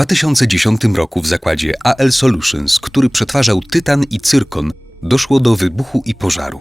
2010 roku w zakładzie AL Solutions, który przetwarzał tytan i cyrkon, doszło do wybuchu i pożaru.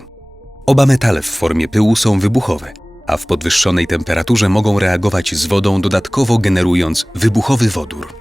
Oba metale w formie pyłu są wybuchowe, a w podwyższonej temperaturze mogą reagować z wodą, dodatkowo generując wybuchowy wodór.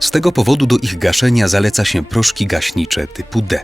Z tego powodu do ich gaszenia zaleca się proszki gaśnicze typu D.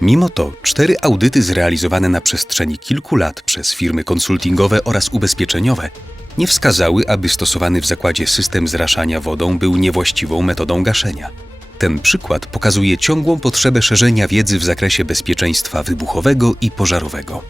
Mimo to cztery audyty zrealizowane na przestrzeni kilku lat przez firmy konsultingowe oraz ubezpieczeniowe nie wskazały, aby stosowany w zakładzie system zraszania wodą był niewłaściwą metodą gaszenia. Ten przykład pokazuje ciągłą potrzebę szerzenia wiedzy w zakresie bezpieczeństwa wybuchowego i pożarowego.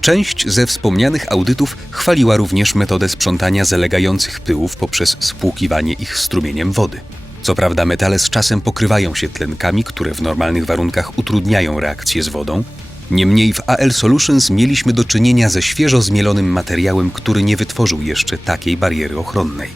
Część ze wspomnianych audytów chwaliła również metodę sprzątania zalegających pyłów poprzez spłukiwanie ich strumieniem wody. Co prawda metale z czasem pokrywają się tlenkami, które w normalnych warunkach utrudniają reakcję z wodą, niemniej w AL Solutions mieliśmy do czynienia ze świeżo zmielonym materiałem, który nie wytworzył jeszcze takiej bariery ochronnej.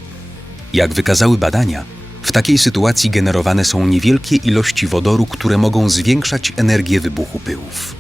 Jak wykazały badania, w takiej sytuacji generowane są niewielkie ilości wodoru, które mogą zwiększać energię wybuchu pyłów.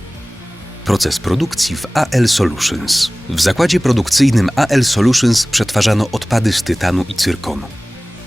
Proces produkcji w AL Solutions. W zakładzie produkcyjnym AL Solutions przetwarzano odpady z tytanu i cyrkonu.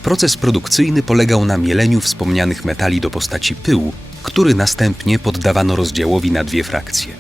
Proces produkcyjny polegał na mieleniu wspomnianych metali do postaci pyłu, który następnie poddawano rozdziałowi na dwie frakcje.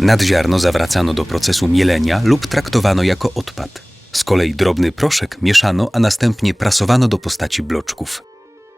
Nadziarno zawracano do procesu mielenia lub traktowano jako odpad. Z kolei drobny proszek mieszano, a następnie prasowano do postaci bloczków.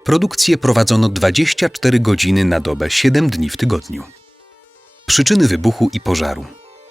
Produkcję prowadzono 24 godziny na dobę, 7 dni w tygodniu. Przyczyny wybuchu i pożaru.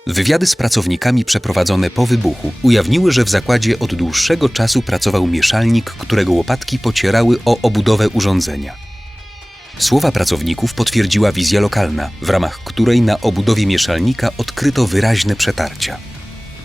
Wywiady z pracownikami przeprowadzone po wybuchu ujawniły, że w zakładzie od dłuższego czasu pracował mieszalnik, którego łopatki pocierały o obudowę urządzenia. Słowa pracowników potwierdziła wizja lokalna, w ramach której na obudowie mieszalnika odkryto wyraźne przetarcia.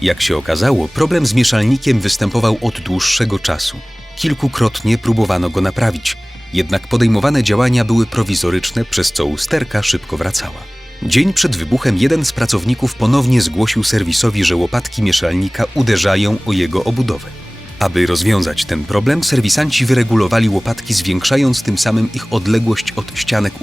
Jak się okazało, problem z mieszalnikiem występował od dłuższego czasu. Kilkukrotnie próbowano go naprawić, jednak podejmowane działania były prowizoryczne, przez co usterka szybko wracała. Dzień przed wybuchem jeden z pracowników ponownie zgłosił serwisowi, że łopatki mieszalnika uderzają o jego obudowę. Aby rozwiązać ten problem, serwisanci wyregulowali łopatki, zwiększając tym samym ich odległość od ścianek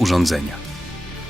urządzenia.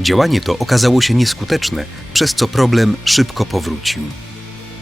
Działanie to okazało się nieskuteczne, przez co problem szybko powrócił.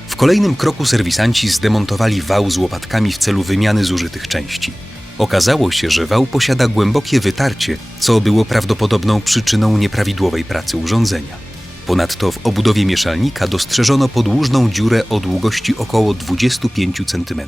W kolejnym kroku serwisanci zdemontowali wał z łopatkami w celu wymiany zużytych części. Okazało się, że wał posiada głębokie wytarcie, co było prawdopodobną przyczyną nieprawidłowej pracy urządzenia. Ponadto w obudowie mieszalnika dostrzeżono podłużną dziurę o długości około 25 cm.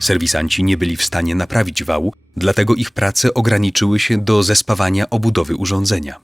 Serwisanci nie byli w stanie naprawić wału, dlatego ich prace ograniczyły się do zespawania obudowy urządzenia.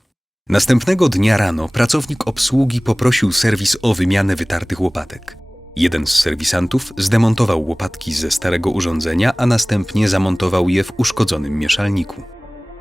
Następnego dnia rano pracownik obsługi poprosił serwis o wymianę wytartych łopatek. Jeden z serwisantów zdemontował łopatki ze starego urządzenia, a następnie zamontował je w uszkodzonym mieszalniku.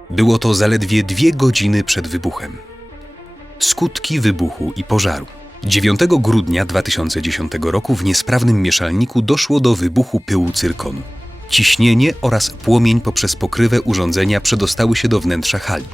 Było to zaledwie dwie godziny przed wybuchem. Skutki wybuchu i pożaru. 9 grudnia 2010 roku w niesprawnym mieszalniku doszło do wybuchu pyłu cyrkonu. Ciśnienie oraz płomień poprzez pokrywę urządzenia przedostały się do wnętrza hali.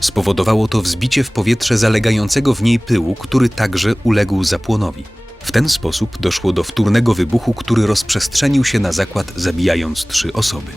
Spowodowało to wzbicie w powietrze zalegającego w niej pyłu, który także uległ zapłonowi. W ten sposób doszło do wtórnego wybuchu, który rozprzestrzenił się na zakład, zabijając trzy osoby.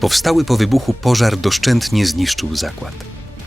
Powstały po wybuchu pożar doszczętnie zniszczył zakład.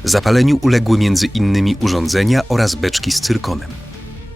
Zapaleniu uległy między innymi urządzenia oraz beczki z cyrkonem.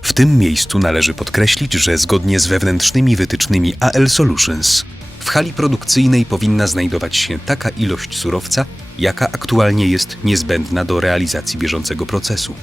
W tym miejscu należy podkreślić, że zgodnie z wewnętrznymi wytycznymi AL Solutions w hali produkcyjnej powinna znajdować się taka ilość surowca, jaka aktualnie jest niezbędna do realizacji bieżącego procesu.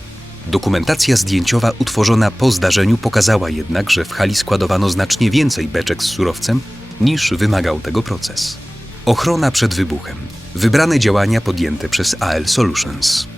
Dokumentacja zdjęciowa utworzona po zdarzeniu pokazała jednak, że w hali składowano znacznie więcej beczek z surowcem niż wymagał tego proces. Ochrona przed wybuchem. Wybrane działania podjęte przez AL Solutions.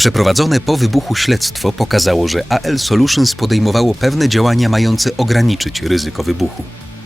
Przeprowadzone po wybuchu śledztwo pokazało, że AL Solutions podejmowało pewne działania mające ograniczyć ryzyko wybuchu.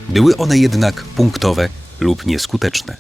Były one jednak punktowe lub nieskuteczne.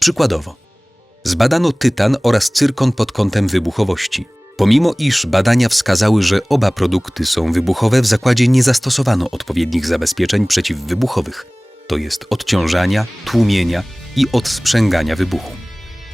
Przykładowo, zbadano tytan oraz cyrkon pod kątem wybuchowości. Pomimo iż badania wskazały, że oba produkty są wybuchowe, w zakładzie nie zastosowano odpowiednich zabezpieczeń przeciwwybuchowych, to jest odciążania, tłumienia i odsprzęgania wybuchu.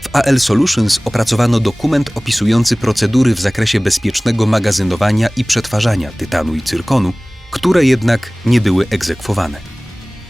W AL Solutions opracowano dokument opisujący procedury w zakresie bezpiecznego magazynowania i przetwarzania tytanu i cyrkonu, które jednak nie były egzekwowane.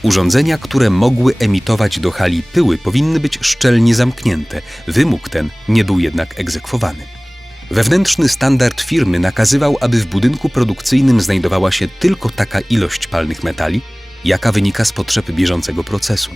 Urządzenia, które mogły emitować do hali pyły, powinny być szczelnie zamknięte. Wymóg ten nie był jednak egzekwowany. Wewnętrzny standard firmy nakazywał, aby w budynku produkcyjnym znajdowała się tylko taka ilość palnych metali, jaka wynika z potrzeb bieżącego procesu.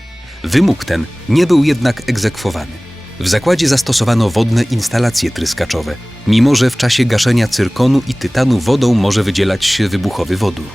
Wymóg ten nie był jednak egzekwowany. W zakładzie zastosowano wodne instalacje tryskaczowe, mimo że w czasie gaszenia cyrkonu i tytanu wodą może wydzielać się wybuchowy wodór.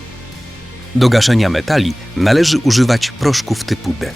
Do gaszenia metali należy używać proszków typu D.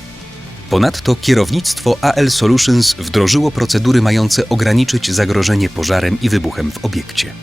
Ponadto kierownictwo AL Solutions wdrożyło procedury mające ograniczyć zagrożenie pożarem i wybuchem w obiekcie.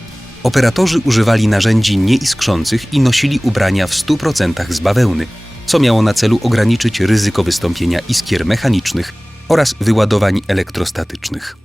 Operatorzy używali narzędzi nieiskrzących i nosili ubrania w 100% z bawełny, co miało na celu ograniczyć ryzyko wystąpienia iskier mechanicznych oraz wyładowań elektrostatycznych.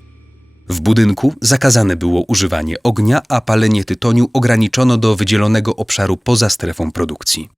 W budynku zakazane było używanie ognia, a palenie tytoniu ograniczono do wydzielonego obszaru poza strefą produkcji.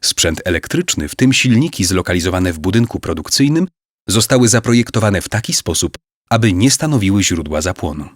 Sprzęt elektryczny, w tym silniki zlokalizowane w budynku produkcyjnym, zostały zaprojektowane w taki sposób, aby nie stanowiły źródła zapłonu.